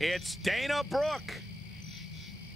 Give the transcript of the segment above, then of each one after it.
It's Dana Brooke.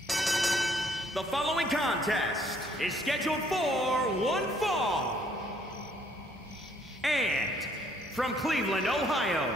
The following contest is scheduled for one fall. And from Cleveland, Ohio,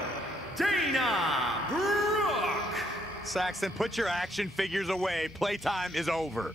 Dana Brooke. Saxton, put your action figures away. Playtime is over.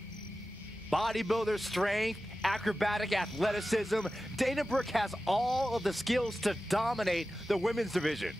Bodybuilder strength, acrobatic athleticism, Dana Brooke has all of the skills to dominate the women's division.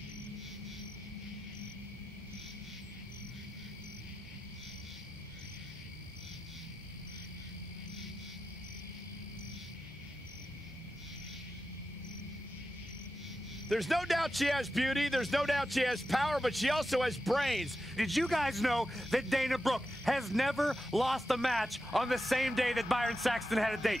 There's no doubt she has beauty. There's no doubt she has power, but she also has brains. Did you guys know that Dana Brooke has never lost a match on the same day that Byron Saxton had a date?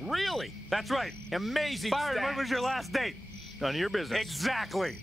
Really? That's right. Amazing Byron, stat. when was your last date? None of your business. Exactly.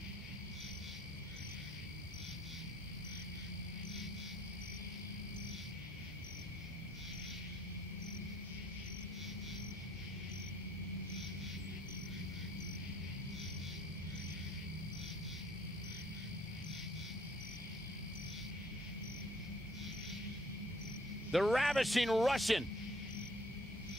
The ravishing Russian.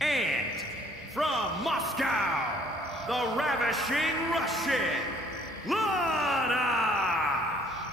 And from Moscow, the ravishing Russian, Lana.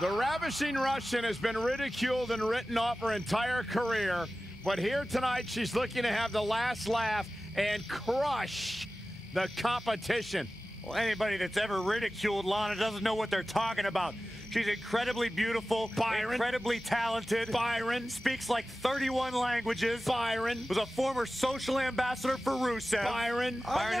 The ravishing Russian has been ridiculed and written off her entire career, but here tonight she's looking to have the last laugh and crush the competition. Well, anybody that's ever ridiculed Lana doesn't know what they're talking about. She's incredibly beautiful, Byron. incredibly talented. Byron. Speaks like 31 languages. Byron. Was a former social ambassador for Rusev. Byron. Byron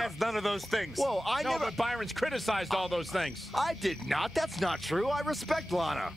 has none of those things. Whoa, I no, never. but Byron's criticized all those things. I did not. That's not true. I respect Lana.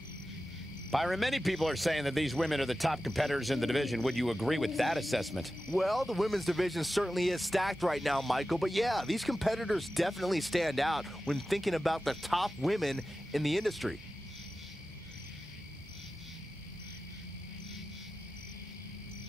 Byron, many people are saying that these women are the top competitors in the division. Would you agree with that assessment? Well, the women's division certainly is stacked right now, Michael. But yeah, these competitors definitely stand out when thinking about the top women in the industry.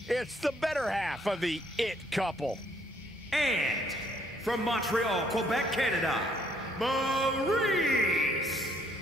It's the better half of the it couple. And from Montreal, Quebec, Canada, Maryse.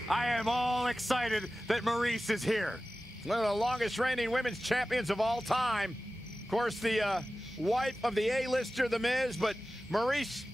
I am all excited that Maryse is here. One of the longest reigning women's champions of all time. Of course, the uh, wife of the A-lister, The Miz, but Maryse,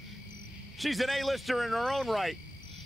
she's an A-lister in her own right.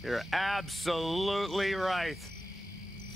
You're absolutely right.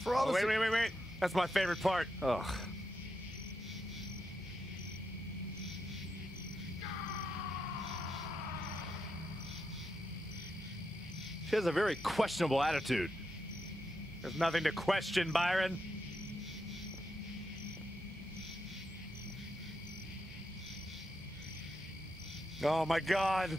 For all Oh, wait, wait, wait, wait. That's my favorite part. Ugh. She has a very questionable attitude. There's nothing to question, Byron. Oh my God.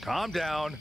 Calm down.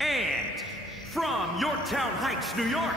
And from Yorktown Heights, New York,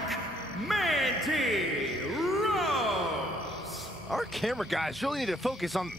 Mandy Rose. Our camera guys really need to focus on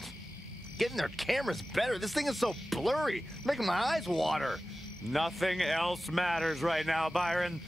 getting their cameras better. This thing is so blurry, making my eyes water. Nothing else matters right now, Byron.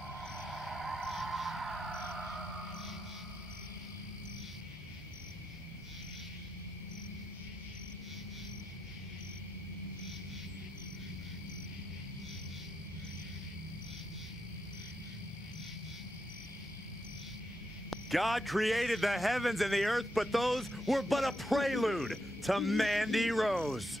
God created the heavens and the earth, but those were but a prelude to Mandy Rose.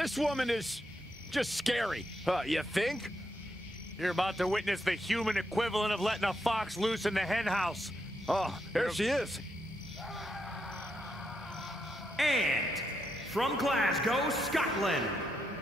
This woman is just scary. Uh, you think? You're about to witness the human equivalent of letting a fox loose in the hen house. Oh, there she is. And from Glasgow, Scotland,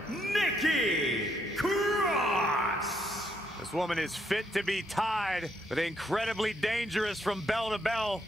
Nikki Cross. This woman is fit to be tied, but incredibly dangerous from bell to bell.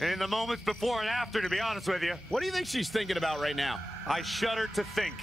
In the moments before and after, to be honest with you, What do you think she's thinking about right now? I shudder to think.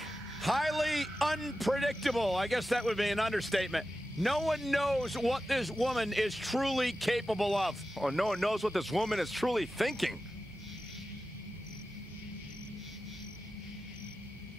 Highly unpredictable. I guess that would be an understatement. No one knows what this woman is truly capable of. Oh, no one knows what this woman is truly thinking.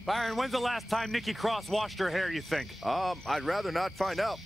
Byron, when's the last time Nikki Cross washed her hair, you think? Um, I'd rather not find out.